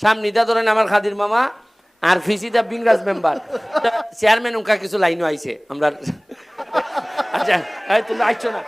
সামনিটা ধরেন আমার খাদির মামা, আর ফিসিটা বিংরাজ মেম্বার। চেয়ারম্যান উনকা কিছু লাইনও আইছে, আমরা আচ্ছা তোমরা আসছো না,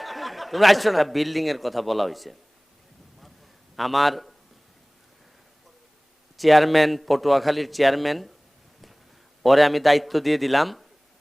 তোমরা আসছো না বিল্ডিং এর কথা বলা হয়েছে আমার চেয়ারম্যান পটুয়াখালীর চেয়ারম্যান ওরে আমি দায়িত্ব দিয়ে দিলাম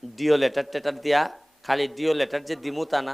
ডিও লেটার টেটার দিয়া, খালি ডিও লেটার যে দিমু তা না,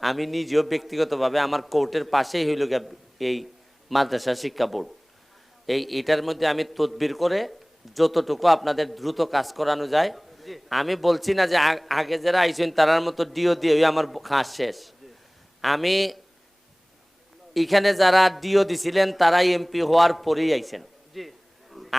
আমি নিজেও ব্যক্তিগতভাবে আমার কোর্টের পাশেই হইল এই মাদ্রাসা শিক্ষা বোর্ড। এই এটার মধ্যে আমি তদবির করে যতটুকু আপনাদের দ্রুত কাজ করানো যায়। আমি বলছি না যে আগে যারা আইছেন তারার মতো ডিও দিয়ে ওই আমার খাস শেষ। আমি এখানে যারা ডিও দিছিলেন তারাই এমপি হওয়ার পরেই আইছেন।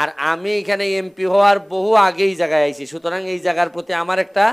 আর আমি এখানে এমপি হওয়ার বহু আগে এই জায়গায় আইছি। সুতরাং এই জায়গার প্রতি আমার একটা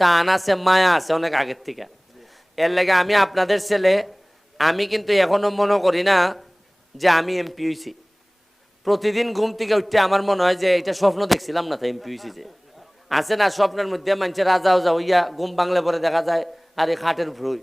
টান আছে মায়া আছে অনেক আগের থেকে। এর লাগে আমি আপনাদের ছেলে আমি কিন্তু এখনও মনে করি না যে আমি এমপি হইছি। প্রতিদিন ঘুম থেকে উঠতে আমার মনে হয় যে এটা স্বপ্ন দেখছিলাম না তো এমপি যে। আছে না স্বপ্নের মধ্যে মানুষের রাজা উজা হইয়া ঘুম বাংলা পরে দেখা যায় আর এই খাটের ভ্রুই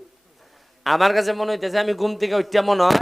আমার কাছে মনে হইতেছে আমি ঘুম থেকে উঠতে মনে হয়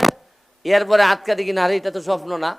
এরপরে হাতকা দেখি না এটা তো স্বপ্ন না।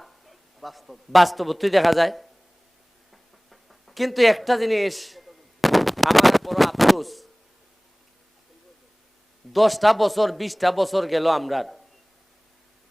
বাস্তব। বাস্তবত্বই দেখা যায়। কিন্তু একটা জিনিস আমার বড় আফসোস দশটা বছর বিশটা বছর গেল আমরা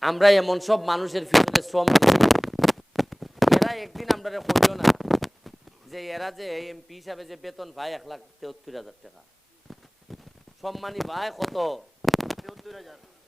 আমরা এমন সব মানুষের ভিতরে শ্রম আমরা করিও না যে এরা যে এমপি হিসাবে যে বেতন পায় এক লাখ তেহত্তর হাজার টাকা। সম্মানী ভাই কত?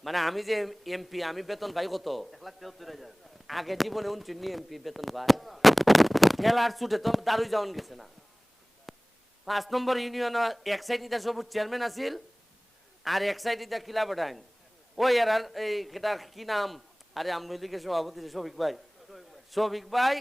মানে আমি যে এমপি আমি বেতন পাই কত? লাখ আগে জীবনে উনচুন্নি এমপি বেতন পায় খেলার ছুটে তো দারুই যাওয়ান গেছে না। পাঁচ নম্বর ইউনিয়ন এক সাইডে সবুজ চেয়ারম্যান আছিল আর এক সাইডে কিলা বেটাইন ওই এর এই এটা কি নাম? আরে আমনলিকে সভাপতি যে শফিক ভাই। শফিক ভাই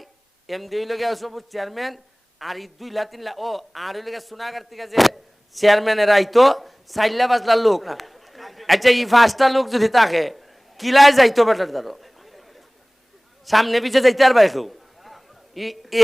এমডি হইলগে সবুজ চেয়ারম্যান আর এই দুই লা তিন লা, ও, আর হইলগে সোনাগার থেকে যে চেয়ারম্যানের আইতো চাইলা পাঁচলা লোক। না আচ্ছা এই পাঁচটা লোক যদি থাকে কিলায় যাইতো বেটার ধরো সামনে পিছে যাইতে আর বাইকেও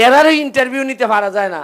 এরারও ইন্টারভিউ নিতে পারা যায় না।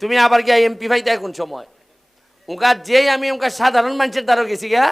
তুমি আবার গিয়া এমপি ভাই কোন সময়। উনকা যেই আমি উনকা সাধারণ মানুষের দ্বারা গেছি গিয়া,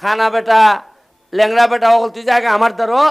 খানা বেটা, ল্যাংড়া বেটা, অকল তুই জায়গা আমার দ্বারো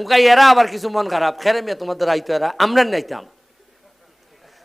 উনকা এরা আবার কিছু মন খারাপ। খেরে মেয়ে, তোমাদের আইতো এরা, আমরা নাইতাম।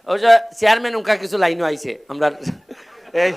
ওই যে চেয়ারম্যান উনকা কিছু লাইনও আইছে, আমরা এই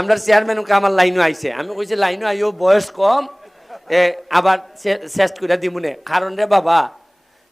আমরা চেয়ারম্যান উনকা আমার লাইনও আইছে। আমি কইছি, লাইনও আইও, বয়স কম, এ, আবার শেষ করে দিমুনে। কারণ রে বাবা,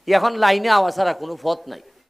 এখন লাইনে আওয়া ছাড়া কোনো পথ নাই।